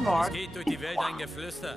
Hi, Mark. Es geht durch die Welt ein Geflüster.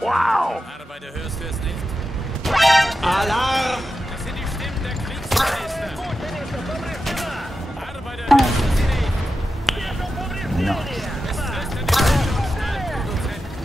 wow! Arbeiter, hörst du es nicht? Alarm! Das sind die Stimmen der Kriegsminister. Arbeiter, hörst du sie nicht? Es flüstern die Welt- und Stahlproduzenten.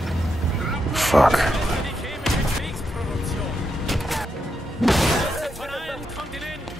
Fuck. Die chemische Kriegsproduktion. Flüstert von allen Kontinenten.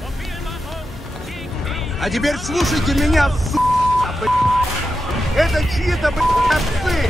Mobilmachung gegen die... А теперь слушайте меня, сука, блядь. Это чьи-то, блядь, отцы.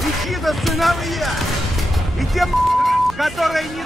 И чьи-то сыновья. И те, блядь, которые не...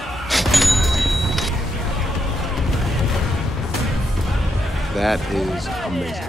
That is amazing.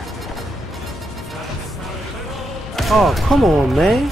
Oh, come on, man.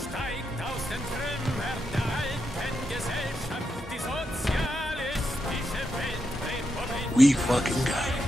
steigt aus den Trümmern der alten Gesellschaft die sozialistische Weltrepublik. We fucking got it.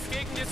Ist der Krieg gegen dich.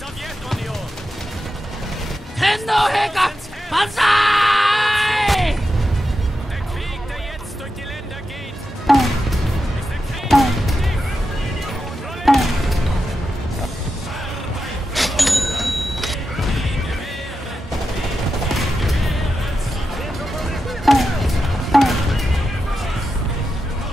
Proletarier.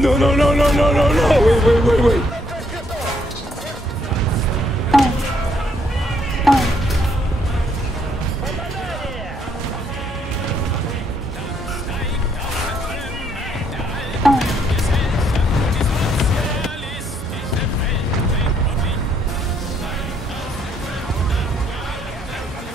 No, no, no, no, no, no, no.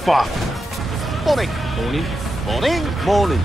Fuck. Morning. Morning. Morning. Morning.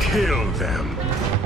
Kill them.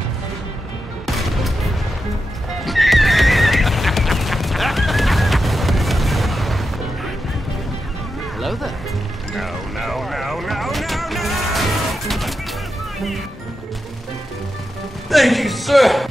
Thank you, sir.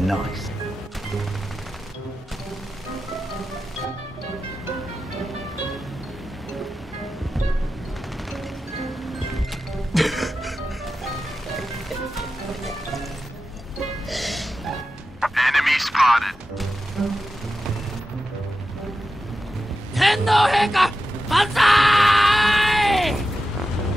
Nice.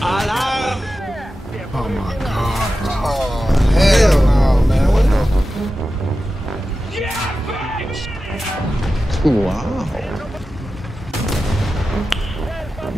Alarm! Oh my god, bro. Oh, hell no, man. What the Wow.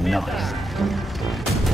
Nice.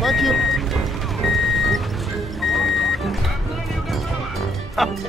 Thank you.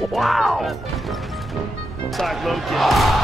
wow. Side located.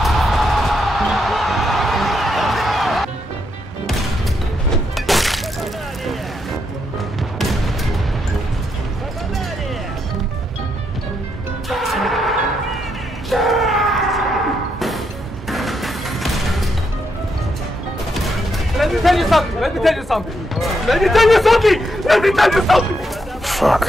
Let me tell you something. Let me tell you something. Let me tell you something. Let me tell you something. Fuck.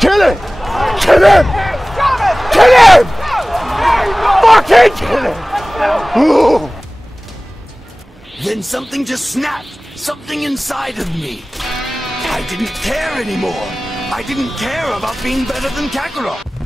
Kill him! Kill him! Kill him! Fucking kill him! Ooh. Then something just snapped. Something inside of me. I didn't care anymore. I didn't care about being better than Kakarot.